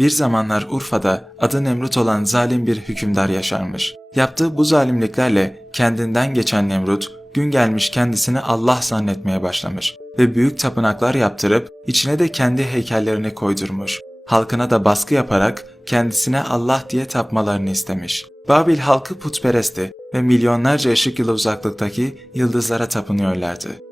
Bir zamanlar Urfa'da adı Nemrut olan zalim bir hükümdar yaşarmış. Yaptığı bu zalimliklerle kendinden geçen Nemrut, gün gelmiş kendisini Allah zannetmeye başlamış ve büyük tapınaklar yaptırıp içine de kendi heykellerini koydurmuş. Halkına da baskı yaparak kendisine Allah diye tapmalarını istemiş. Babil halkı putperestti ve milyonlarca ışık yılı uzaklıktaki yıldızlara tapınıyorlardı.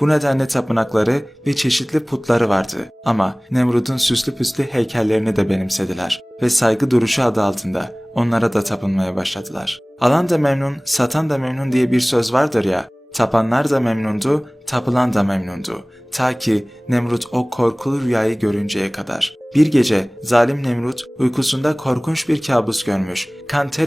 Bu nedenle tapınakları ve çeşitli putları vardı ama Nemrut'un süslü püslü heykellerini de benimsediler ve saygı duruşu adı altında onlara da tapınmaya başladılar. Alan da memnun, satan da memnun diye bir söz vardır ya, tapanlar da memnundu, tapılan da memnundu. Ta ki Nemrut o korkulu rüyayı görünceye kadar. Bir gece zalim Nemrut uykusunda korkunç bir kabus görmüş. Kan ter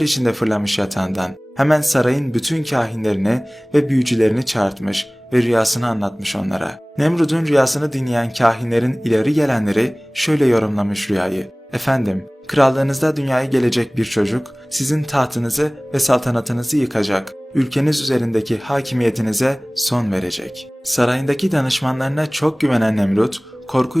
içinde fırlamış yatağından. Hemen sarayın bütün kahinlerini ve büyücülerini çağırtmış ve rüyasını anlatmış onlara. Nemrut'un rüyasını dinleyen kahinlerin ileri gelenleri şöyle yorumlamış rüyayı. Efendim, krallığınızda dünyaya gelecek bir çocuk sizin tahtınızı ve saltanatınızı yıkacak. Ülkeniz üzerindeki hakimiyetinize son verecek. Sarayındaki danışmanlarına çok güvenen Nemrut, korku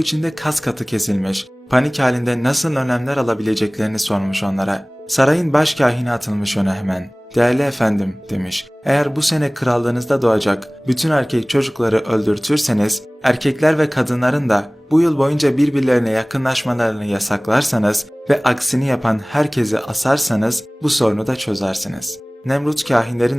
içinde kas katı kesilmiş, panik halinde nasıl önlemler alabileceklerini sormuş onlara. Sarayın baş kahini atılmış ona hemen. Değerli efendim demiş. Eğer bu sene krallığınızda doğacak bütün erkek çocukları öldürtürseniz, erkekler ve kadınların da bu yıl boyunca birbirlerine yakınlaşmalarını yasaklarsanız ve aksini yapan herkesi asarsanız bu sorunu da çözersiniz. Nemrut kahinlerin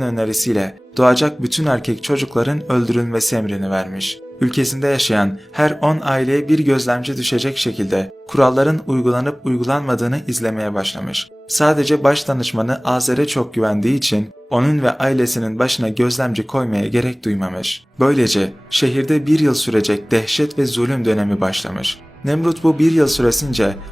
önerisiyle doğacak bütün erkek çocukların öldürülmesi emrini vermiş. Ülkesinde yaşayan her 10 aileye bir gözlemci düşecek şekilde kuralların uygulanıp uygulanmadığını izlemeye başlamış. Sadece baş danışmanı Azer'e çok güvendiği için onun ve ailesinin başına gözlemci koymaya gerek duymamış. Böylece şehirde bir yıl sürecek dehşet ve zulüm dönemi başlamış. Nemrut bu bir yıl süresince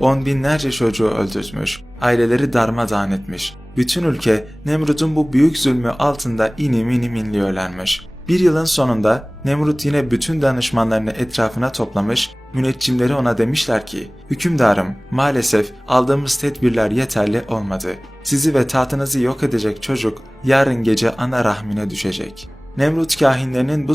on binlerce çocuğu öldürtmüş, aileleri darmadağın etmiş. Bütün ülke Nemrut'un bu büyük zulmü altında inim inim inliyorlarmış. Bir yılın sonunda Nemrut yine bütün danışmanlarını etrafına toplamış, müneccimleri ona demişler ki, hükümdarım maalesef aldığımız tedbirler yeterli olmadı. Sizi ve tahtınızı yok edecek çocuk yarın gece ana rahmine düşecek.'' Nemrut kahinlerinin bu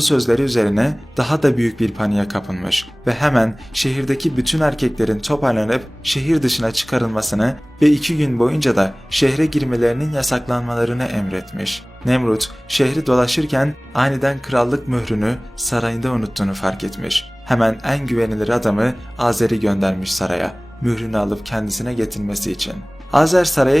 sözleri üzerine daha da büyük bir paniğe kapılmış ve hemen şehirdeki bütün erkeklerin toparlanıp şehir dışına çıkarılmasını ve iki gün boyunca da şehre girmelerinin yasaklanmalarını emretmiş. Nemrut şehri dolaşırken aniden krallık mührünü sarayında unuttuğunu fark etmiş. Hemen en güvenilir adamı Azer'i göndermiş saraya, mührünü alıp kendisine getirmesi için. Azer saraya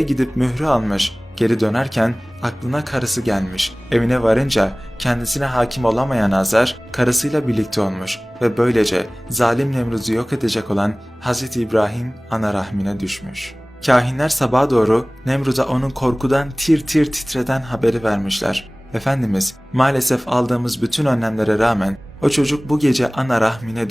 gidip mührü almış Geri dönerken aklına karısı gelmiş. Evine varınca kendisine hakim olamayan Azer karısıyla birlikte olmuş ve böylece zalim Nemrut'u yok edecek olan Hz. İbrahim ana rahmine düşmüş. Kahinler sabaha doğru Nemrut'a onun korkudan tir tir titreden haberi vermişler. Efendimiz maalesef aldığımız bütün önlemlere rağmen o çocuk bu gece ana rahmine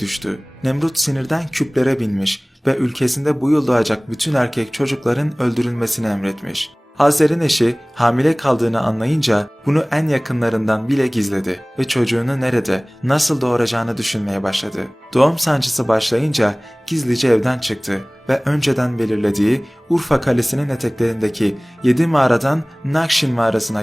düştü. Nemrut sinirden küplere binmiş ve ülkesinde bu yıl doğacak bütün erkek çocukların öldürülmesini emretmiş. Hazer'in eşi hamile kaldığını anlayınca bunu en yakınlarından bile gizledi ve çocuğunu nerede, nasıl doğuracağını düşünmeye başladı. Doğum sancısı başlayınca gizlice evden çıktı ve önceden belirlediği Urfa Kalesi'nin eteklerindeki yedi mağaradan Nakşin mağarasına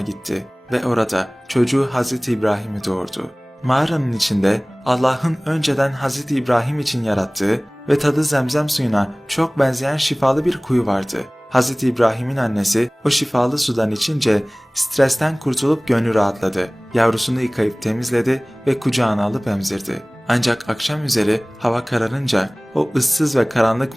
gitti ve orada çocuğu Hazreti İbrahim'i doğurdu. Mağaranın içinde Allah'ın önceden Hazreti İbrahim için yarattığı ve tadı zemzem suyuna çok benzeyen şifalı bir kuyu vardı. Hz. İbrahim'in annesi o şifalı sudan içince stresten kurtulup gönlü rahatladı. Yavrusunu yıkayıp temizledi ve kucağına alıp emzirdi. Ancak akşam üzeri hava kararınca o ıssız ve karanlık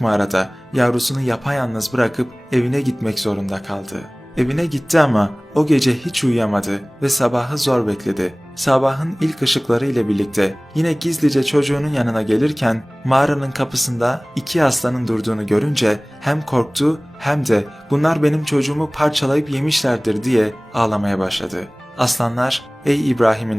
mağarada yavrusunu yapayalnız bırakıp evine gitmek zorunda kaldı. Evine gitti ama o gece hiç uyuyamadı ve sabahı zor bekledi. Sabahın ilk ışıkları ile birlikte yine gizlice çocuğunun yanına gelirken mağaranın kapısında iki aslanın durduğunu görünce hem korktu hem de bunlar benim çocuğumu parçalayıp yemişlerdir diye ağlamaya başladı. Aslanlar, ey İbrahim'in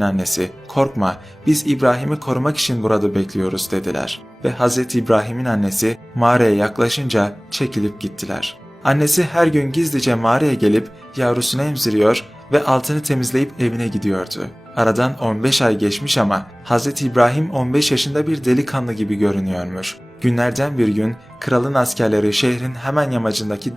annesi korkma biz İbrahim'i korumak için burada bekliyoruz dediler. Ve Hz. İbrahim'in annesi mağaraya yaklaşınca çekilip gittiler.'' Annesi her gün gizlice mağaraya gelip yavrusunu emziriyor ve altını temizleyip evine gidiyordu. Aradan 15 ay geçmiş ama Hz. İbrahim 15 yaşında bir delikanlı gibi görünüyormuş. Günlerden bir gün kralın askerleri şehrin hemen yamacındaki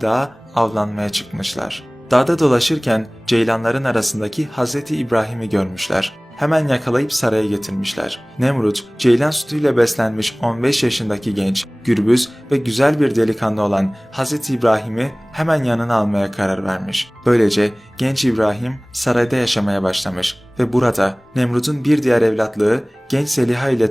dağa avlanmaya çıkmışlar. Dağda dolaşırken ceylanların arasındaki Hz. İbrahim'i görmüşler. Hemen yakalayıp saraya getirmişler. Nemrut, ceylan sütüyle beslenmiş 15 yaşındaki genç, gürbüz ve güzel bir delikanlı olan Hz. İbrahim'i hemen yanına almaya karar vermiş. Böylece genç İbrahim sarayda yaşamaya başlamış ve burada Nemrut'un bir diğer evlatlığı genç Zeliha ile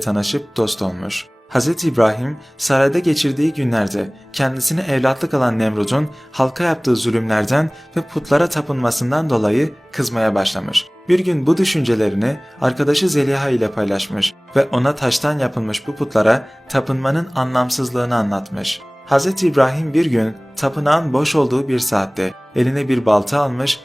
tanışıp dost olmuş. Hz. İbrahim sarayda geçirdiği günlerde kendisine evlatlık alan Nemrut'un halka yaptığı zulümlerden ve putlara tapınmasından dolayı kızmaya başlamış. Bir gün bu düşüncelerini arkadaşı Zeliha ile paylaşmış ve ona taştan yapılmış bu putlara tapınmanın anlamsızlığını anlatmış. Hz. İbrahim bir gün tapınağın boş olduğu bir saatte eline bir balta almış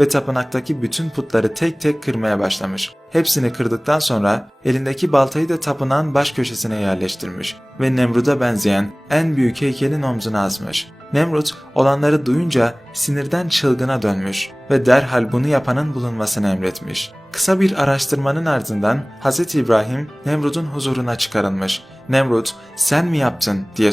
ve tapınaktaki bütün putları tek tek kırmaya başlamış. Hepsini kırdıktan sonra elindeki baltayı da tapınağın baş köşesine yerleştirmiş ve Nemrut'a benzeyen en büyük heykelin omzuna asmış. Nemrut olanları duyunca sinirden çılgına dönmüş ve derhal bunu yapanın bulunmasını emretmiş. Kısa bir araştırmanın ardından Hz. İbrahim Nemrut'un huzuruna çıkarılmış. Nemrut sen mi yaptın diye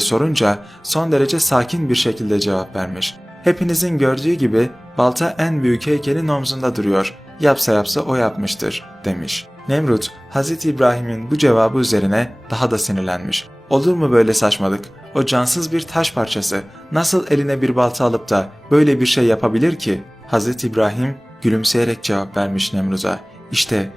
sorunca son derece sakin bir şekilde cevap vermiş. Hepinizin gördüğü gibi balta en büyük heykelin omzunda duruyor. Yapsa yapsa o yapmıştır demiş. Nemrut Hz. İbrahim'in bu cevabı üzerine daha da sinirlenmiş. Olur mu böyle saçmalık? O cansız bir taş parçası nasıl eline bir balta alıp da böyle bir şey yapabilir ki? Hz. İbrahim gülümseyerek cevap vermiş Nemrut'a. İşte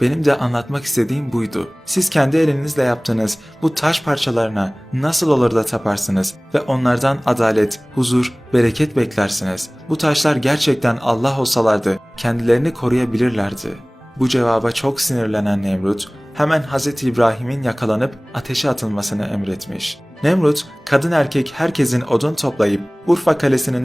benim de anlatmak istediğim buydu. Siz kendi elinizle yaptığınız bu taş parçalarına nasıl olur da taparsınız ve onlardan adalet, huzur, bereket beklersiniz. Bu taşlar gerçekten Allah olsalardı kendilerini koruyabilirlerdi. Bu cevaba çok sinirlenen Nemrut hemen Hz. İbrahim'in yakalanıp ateşe atılmasını emretmiş. Nemrut, kadın erkek herkesin odun toplayıp Urfa Kalesi'nin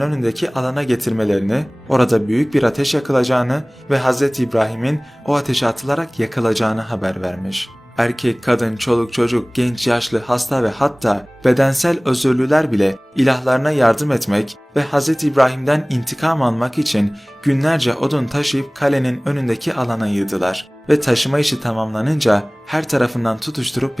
önündeki alana getirmelerini, orada büyük bir ateş yakılacağını ve Hz. İbrahim'in o ateşe atılarak yakılacağını haber vermiş. Erkek, kadın, çoluk, çocuk, genç, yaşlı, hasta ve hatta bedensel özürlüler bile ilahlarına yardım etmek ve Hz. İbrahim'den intikam almak için günlerce odun taşıyıp kalenin önündeki alana yığdılar ve taşıma işi tamamlanınca her tarafından tutuşturup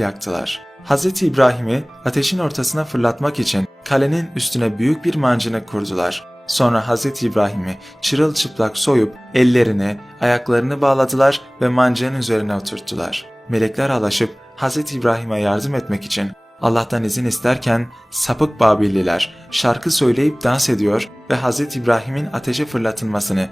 yaktılar. Hz. İbrahim'i ateşin ortasına fırlatmak için kalenin üstüne büyük bir mancını kurdular. Sonra Hz. İbrahim'i çırılçıplak soyup ellerini, ayaklarını bağladılar ve mancının üzerine oturttular. Melekler alaşıp Hz. İbrahim'e yardım etmek için Allah'tan izin isterken sapık Babilliler şarkı söyleyip dans ediyor ve Hz. İbrahim'in ateşe fırlatılmasını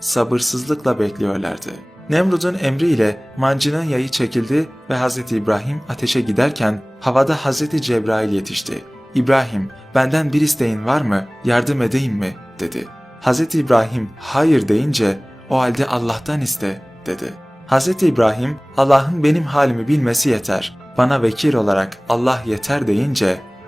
sabırsızlıkla bekliyorlardı. Nemrud'un emriyle mancının yayı çekildi ve Hz. İbrahim ateşe giderken havada Hz. Cebrail yetişti. İbrahim benden bir isteğin var mı yardım edeyim mi dedi. Hz. İbrahim hayır deyince o halde Allah'tan iste dedi. Hz. İbrahim Allah'ın benim halimi bilmesi yeter. Bana vekil olarak Allah yeter deyince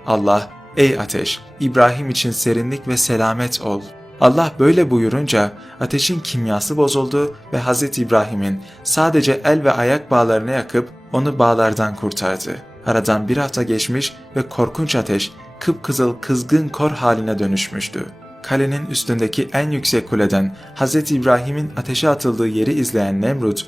Allah ey ateş İbrahim için serinlik ve selamet ol. Allah böyle buyurunca ateşin kimyası bozuldu ve Hz. İbrahim'in sadece el ve ayak bağlarını yakıp onu bağlardan kurtardı. Aradan bir hafta geçmiş ve korkunç ateş kıpkızıl kızgın kor haline dönüşmüştü. Kalenin üstündeki en yüksek kuleden Hz. İbrahim'in ateşe atıldığı yeri izleyen Nemrut,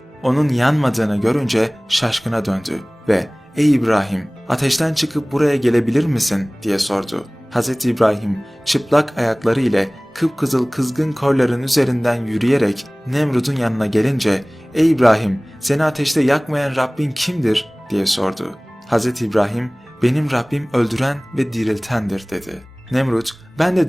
onun yanmadığını görünce şaşkına döndü ve ''Ey İbrahim, ateşten çıkıp buraya gelebilir misin?'' diye sordu. Hz. İbrahim çıplak ayakları ile kıpkızıl kızgın korların üzerinden yürüyerek Nemrut'un yanına gelince ''Ey İbrahim, seni ateşte yakmayan Rabbin kimdir?'' diye sordu. Hz. İbrahim ''Benim Rabbim öldüren ve diriltendir.'' dedi. Nemrut ben de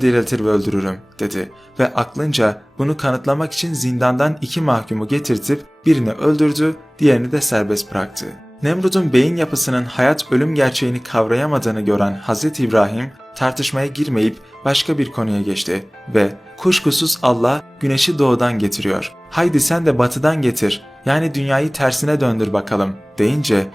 diriltir ve öldürürüm dedi ve aklınca bunu kanıtlamak için zindandan iki mahkumu getirtip birini öldürdü diğerini de serbest bıraktı. Nemrut'un beyin yapısının hayat ölüm gerçeğini kavrayamadığını gören Hz. İbrahim tartışmaya girmeyip başka bir konuya geçti ve kuşkusuz Allah güneşi doğudan getiriyor. Haydi sen de batıdan getir yani dünyayı tersine döndür bakalım deyince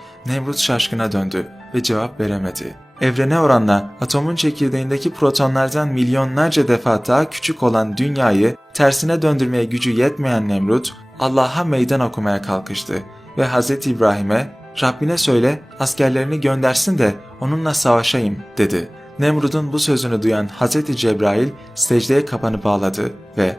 Nemrut şaşkına döndü ve cevap veremedi. Evrene oranla atomun çekirdeğindeki protonlardan milyonlarca defa daha küçük olan dünyayı tersine döndürmeye gücü yetmeyen Nemrut Allah'a meydan okumaya kalkıştı ve Hz. İbrahim'e Rabbine söyle askerlerini göndersin de onunla savaşayım dedi. Nemrud'un bu sözünü duyan Hz. Cebrail secdeye kapanıp ağladı ve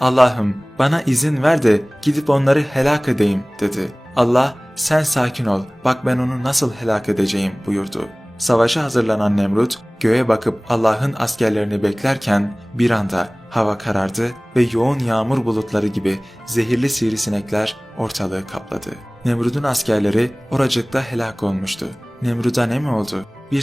Allah'ım bana izin ver de gidip onları helak edeyim dedi. Allah sen sakin ol bak ben onu nasıl helak edeceğim buyurdu. Savaşa hazırlanan Nemrut göğe bakıp Allah'ın askerlerini beklerken bir anda hava karardı ve yoğun yağmur bulutları gibi zehirli sivrisinekler ortalığı kapladı. Nemrud'un askerleri oracıkta helak olmuştu. Nemrud'a ne mi oldu? Bir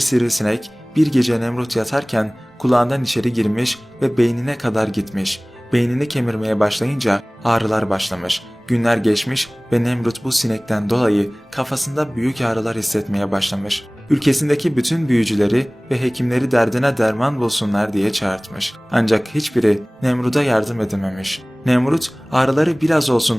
sivrisinek bir gece Nemrut yatarken kulağından içeri girmiş ve beynine kadar gitmiş. Beynini kemirmeye başlayınca ağrılar başlamış. Günler geçmiş ve Nemrut bu sinekten dolayı kafasında büyük ağrılar hissetmeye başlamış. Ülkesindeki bütün büyücüleri ve hekimleri derdine derman bulsunlar diye çağırtmış. Ancak hiçbiri Nemrut'a yardım edememiş. Nemrut ağrıları biraz olsun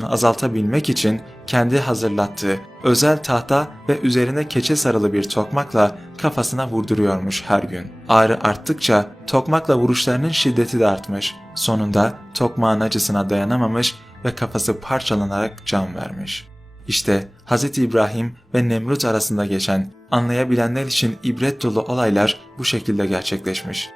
azaltabilmek için kendi hazırlattığı özel tahta ve üzerine keçe sarılı bir tokmakla kafasına vurduruyormuş her gün. Ağrı arttıkça tokmakla vuruşlarının şiddeti de artmış. Sonunda tokmağın acısına dayanamamış ve kafası parçalanarak can vermiş. İşte Hz. İbrahim ve Nemrut arasında geçen anlayabilenler için ibret dolu olaylar bu şekilde gerçekleşmiş.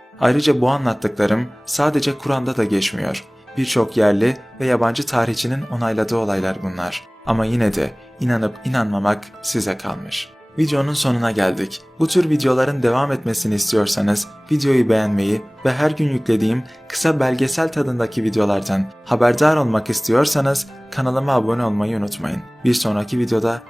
Ayrıca bu anlattıklarım sadece Kur'an'da da geçmiyor. Birçok yerli ve yabancı tarihçinin onayladığı olaylar bunlar. Ama yine de inanıp inanmamak size kalmış. Videonun sonuna geldik. Bu tür videoların devam etmesini istiyorsanız videoyu beğenmeyi ve her gün yüklediğim kısa belgesel tadındaki videolardan haberdar olmak istiyorsanız kanalıma abone olmayı unutmayın. Bir sonraki videoda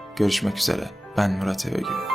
görüşmek üzere. Ben Murat Evegül.